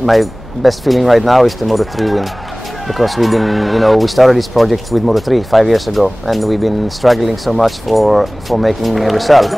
my best feeling right now is the Moto3 win because we've been, you know, we started this project with Moto3 five years ago and we've been struggling so much for, for making a result.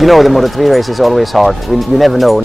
You know, the Moto3 race is always hard. We, you never know.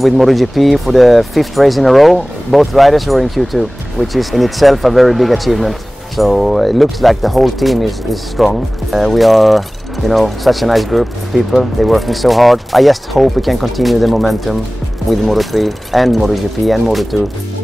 With MotoGP, for the fifth race in a row, both riders were in Q2, which is in itself a very big achievement. So uh, it looks like the whole team is, is strong. Uh, we are you know, such a nice group of people. They're working so hard. I just hope we can continue the momentum with Moto3 and MotoGP and Moto2.